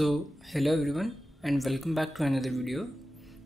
So hello everyone and welcome back to another video.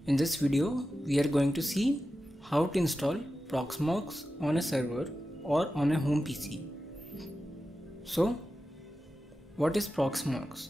In this video we are going to see how to install Proxmox on a server or on a home PC. So what is Proxmox?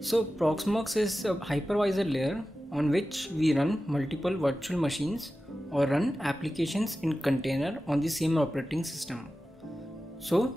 So Proxmox is a hypervisor layer on which we run multiple virtual machines or run applications in container on the same operating system. So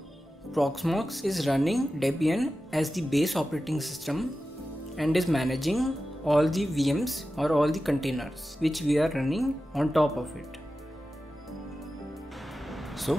Proxmox is running Debian as the base operating system and is managing all the VMs or all the containers which we are running on top of it. So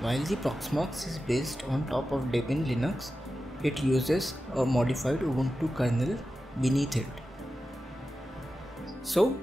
while the Proxmox is based on top of Debian Linux, it uses a modified Ubuntu kernel beneath it. So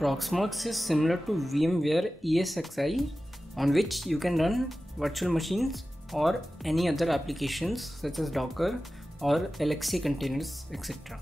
Proxmox is similar to VMware ESXi on which you can run virtual machines or any other applications such as Docker or LXC containers etc.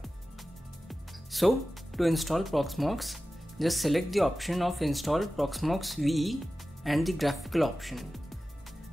So to install Proxmox just select the option of install Proxmox VE and the graphical option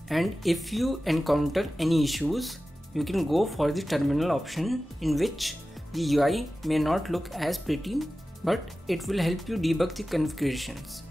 and if you encounter any issues you can go for the terminal option in which the UI may not look as pretty but it will help you debug the configurations.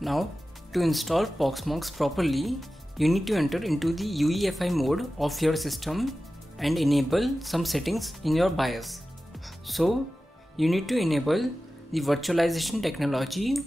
Now to install Proxmox properly, you need to enter into the UEFI mode of your system and enable some settings in your BIOS. So you need to enable the virtualization technology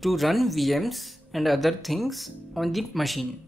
to run VMs and other things on the machine.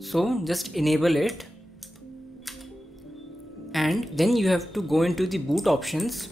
So just enable it and then you have to go into the boot options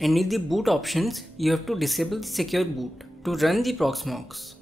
and in the boot options you have to disable the secure boot to run the Proxmox.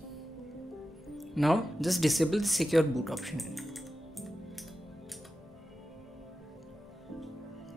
Now just disable the secure boot option.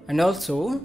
And also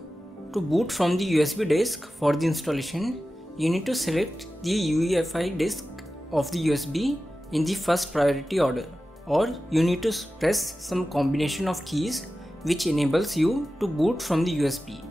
to boot from the USB disk for the installation you need to select the UEFI disk of the USB in the first priority order or you need to press some combination of keys which enables you to boot from the USB.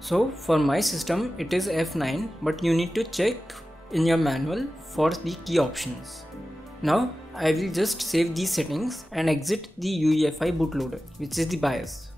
So for my system it is F9 but you need to check in your manual for the key options. Now I will just save these settings and exit the UEFI bootloader which is the BIOS.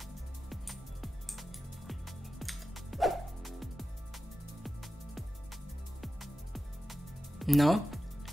Now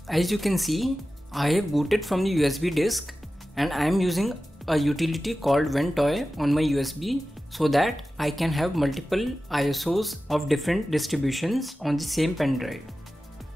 as you can see I have booted from the USB disk and I am using a utility called Ventoy on my USB so that I can have multiple ISOs of different distributions on the same pen drive.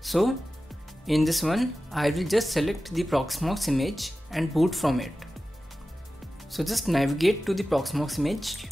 So in this one I will just select the Proxmox image and boot from it. So just navigate to the Proxmox image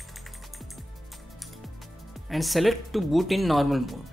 and select to boot in normal mode.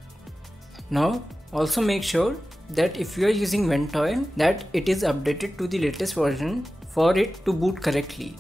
Now also make sure that if you are using Ventoy that it is updated to the latest version for it to boot correctly.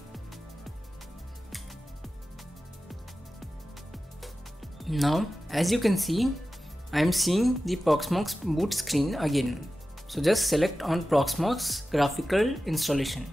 Now as you can see I am seeing the Proxmox boot screen again. So just select on Proxmox graphical installation.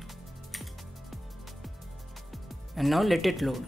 And now let it load.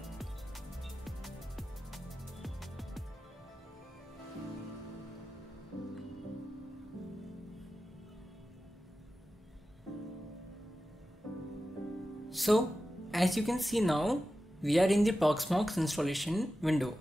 So as you can see now we are in the Proxmox installation window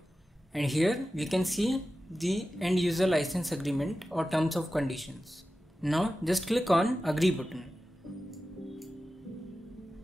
and here we can see the end user license agreement or terms of conditions. Now just click on agree button.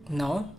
Now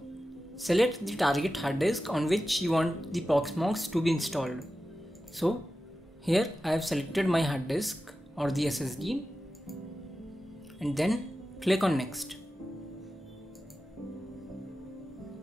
select the target hard disk on which you want the Proxmox to be installed. So here I have selected my hard disk or the SSD and then click on next.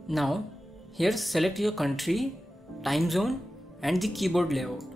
Now here select your country, time zone and the keyboard layout.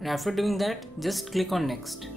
And after doing that, just click on next.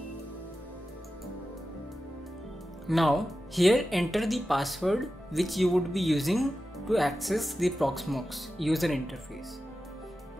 Now here enter the password which you would be using to access the Proxmox user interface.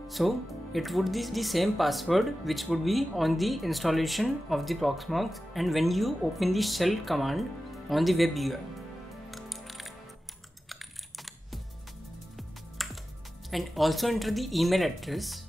So it would be the same password which would be on the installation of the Proxmox and when you open the shell command on the web UI. and also enter the email address.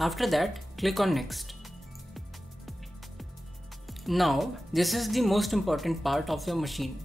After that, click on next. Now this is the most important part of your machine.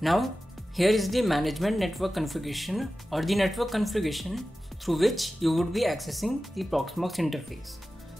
Now here is the management network configuration or the network configuration through which you would be accessing the Proxmox interface.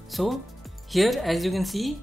So here as you can see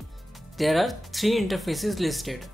there are three interfaces listed.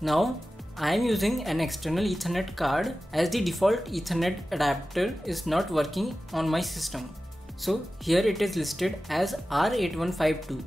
Now I am using an external ethernet card as the default ethernet adapter is not working on my system. So here it is listed as R8152.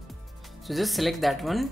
So just select that one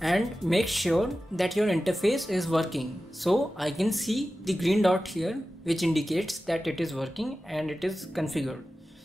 and make sure that your interface is working. So I can see the green dot here which indicates that it is working and it is configured.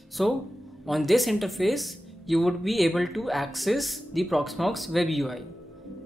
So on this interface you would be able to access the Proxmox web UI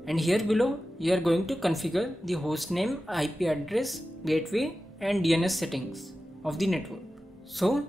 and here below you are going to configure the hostname, IP address, gateway and DNS settings of the network. So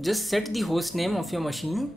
just set the hostname of your machine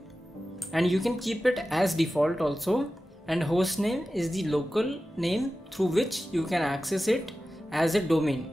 and you can keep it as default also and hostname is the local name through which you can access it as a domain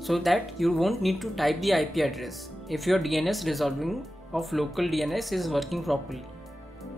so that you won't need to type the IP address if your DNS resolving of local DNS is working properly.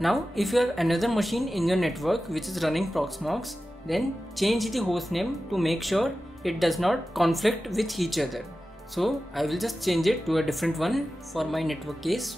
Now if you have another machine in your network which is running Proxmox then change the hostname to make sure it does not conflict with each other. So I will just change it to a different one for my network case.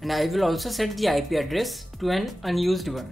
And I will also set the IP address to an unused one.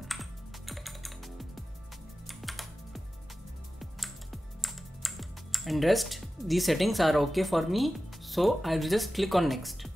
And rest these settings are okay for me. So I will just click on next.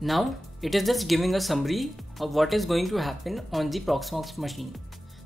Now it is just giving a summary of what is going to happen on the Proxmox machine.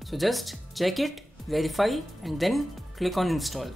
So just check it, verify and then click on install.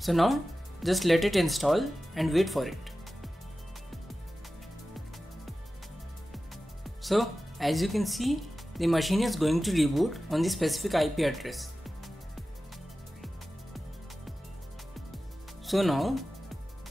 So now just let it install and wait for it. So as you can see the machine is going to reboot on the specific IP address. So now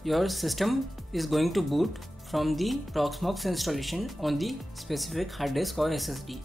your system is going to boot from the Proxmox installation on the specific hard disk or SSD.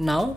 Now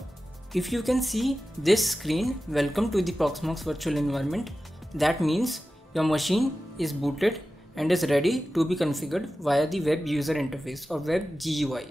if you can see this screen welcome to the Proxmox virtual environment that means your machine is booted and is ready to be configured via the web user interface or web GUI.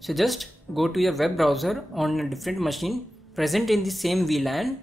So just go to your web browser on a different machine present in the same VLAN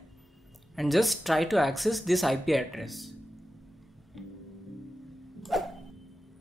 and just try to access this IP address.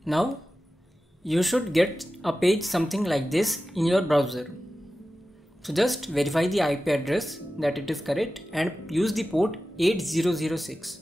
Now you should get a page something like this in your browser. So just verify the IP address that it is correct and use the port 8006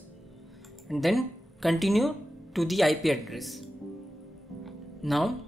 and then continue to the IP address. Now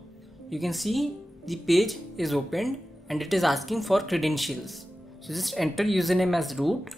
you can see the page is opened and it is asking for credentials. So just enter username as root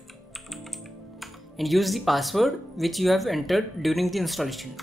and use the password which you have entered during the installation.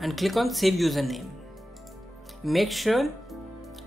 And click on save username. Make sure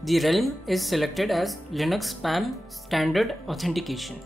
the realm is selected as Linux PAM standard authentication.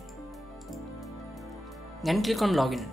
Then click on login.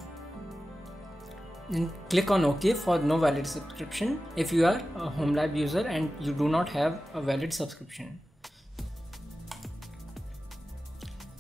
Then click on OK for no valid subscription if you are a HomeLab user and you do not have a valid subscription.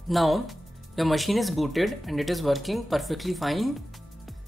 Now your machine is booted and it is working perfectly fine.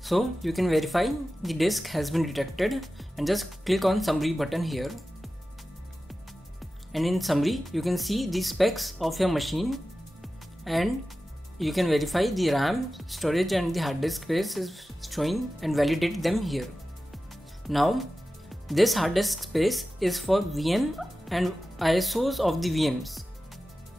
So you can verify the disk has been detected and just click on summary button here. And in summary you can see the specs of your machine and you can verify the RAM, storage and the hard disk space is showing and validate them here. Now this hard disk space is for VM and ISOs of the VMs.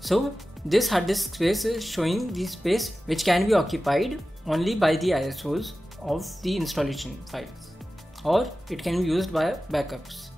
So this hard disk space is showing the space which can be occupied only by the ISOs of the installation files or it can be used by backups.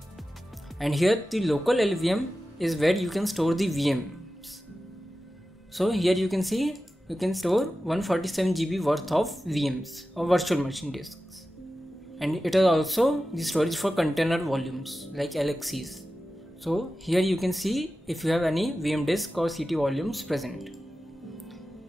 And here the local LVM is where you can store the VMs. so here you can see you can store 147 GB worth of VMs or virtual machine disks. And it is also the storage for container volumes like LXCs. So here you can see if you have any VM disk or CT volumes present.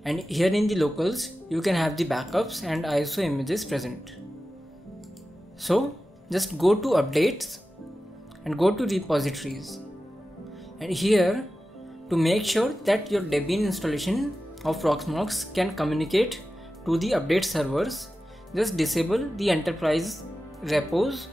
And here in the locals you can have the backups and ISO images present. So just go to updates and go to repositories. And here to make sure that your Debian installation of Proxmox can communicate to the update servers, just disable the enterprise repos.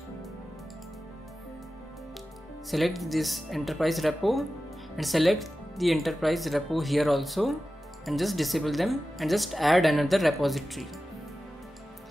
Select this enterprise repo and select the enterprise repo here also and just disable them and just add another repository.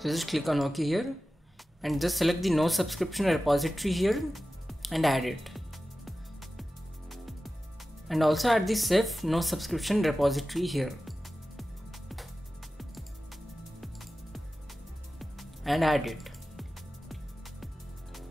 So just click on OK here and just select the no subscription repository here and add it. And also add the Ceph no subscription repository here. And add it.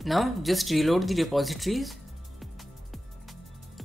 Now just reload the repositories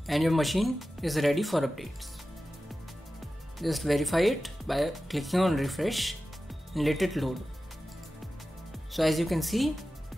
and your machine is ready for updates. Just verify it by clicking on refresh and let it load. So as you can see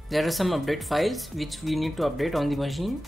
there are some update files which we need to update on the machine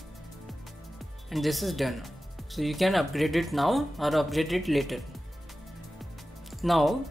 and this is done. So you can upgrade it now or upgrade it later. Now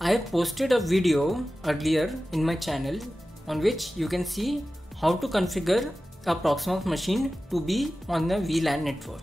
I have posted a video earlier in my channel on which you can see how to configure a Proxmox machine to be on the VLAN network.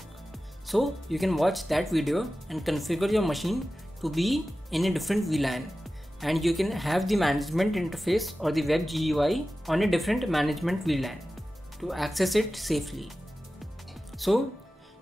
So you can watch that video and configure your machine to be in a different VLAN and you can have the management interface or the web GUI on a different management VLAN to access it safely. So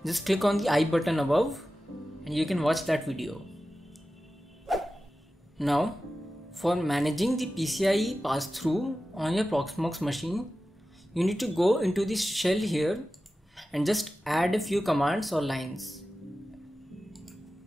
just click on the I button above and you can watch that video. Now for managing the PCIe pass-through on your Proxmox machine, you need to go into the shell here and just add a few commands or lines.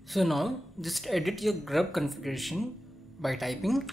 So now just edit your grub configuration by typing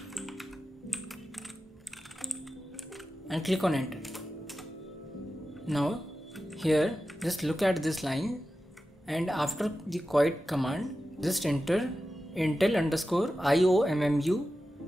and click on enter. Now here just look at this line and after the quiet command just enter intel underscore iommu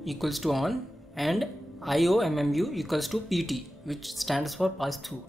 equals to on and iommu equals to pt which stands for pass through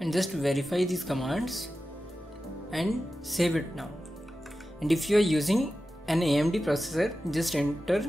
and just verify these commands and save it now and if you are using an AMD processor just enter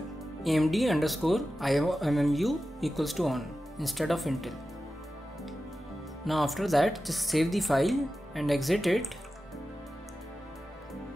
AMD underscore IOMMU equals to on instead of Intel. Now after that just save the file and exit it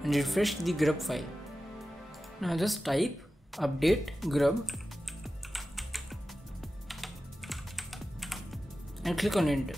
and refresh the grub file. Now just type update grub and click on enter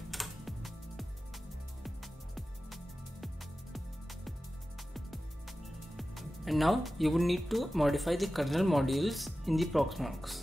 and now you would need to modify the kernel modules in the Proxmox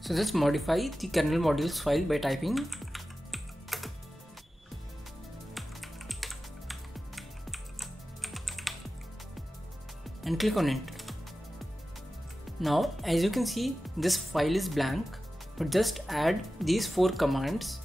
so just modify the kernel modules file by typing and click on enter. Now as you can see this file is blank but just add these four commands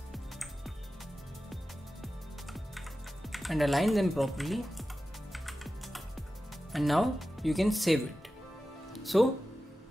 and align them properly and now you can save it. So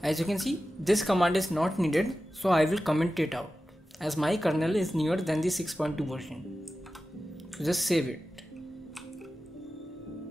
as you can see this command is not needed. So I will comment it out. As my kernel is newer than the 6.2 version. So just save it.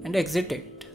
And exit it.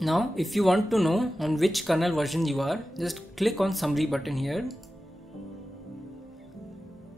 Now if you want to know on which kernel version you are, just click on summary button here.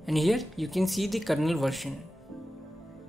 And here you can see the kernel version.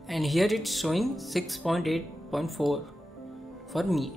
And here it's showing 6.8.4 for me.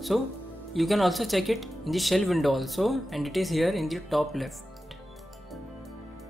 So you can also check it in the shell window also and it is here in the top left.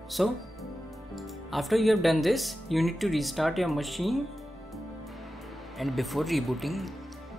So after you have done this, you need to restart your machine and before rebooting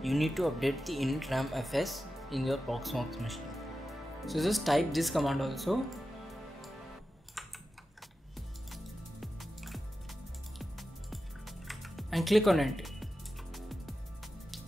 you need to update the init ram fs in your proxmox machine so just type this command also and click on enter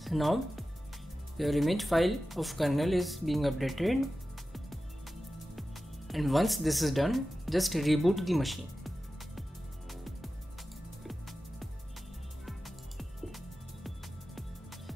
so now your image file of kernel is being updated. And once this is done just reboot the machine.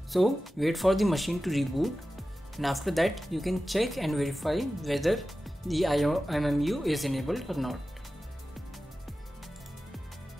So wait for the machine to reboot. And after that you can check and verify whether the IOMMU is enabled or not.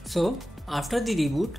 So after the reboot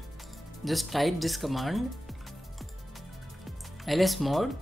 just type this command lsmod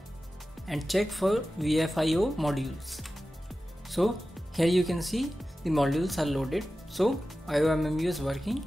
and check for VFIO modules. so here you can see the modules are loaded. So IOMMU is working.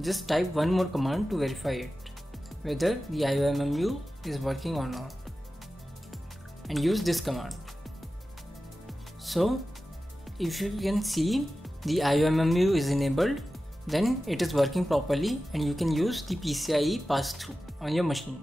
Just type one more command to verify it whether the IOMMU is working or not and use this command. So if you can see the IOMMU is enabled then it is working properly and you can use the PCIe pass-through on your machine.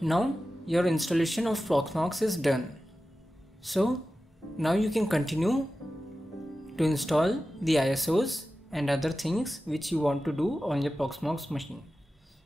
Now your installation of Proxmox is done. So now you can continue to install the ISOs and other things which you want to do on your Proxmox machine.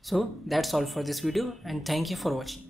So that's all for this video and thank you for watching.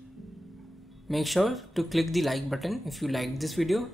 Make sure to click the like button if you liked this video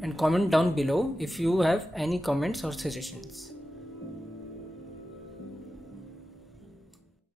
and comment down below if you have any comments or suggestions.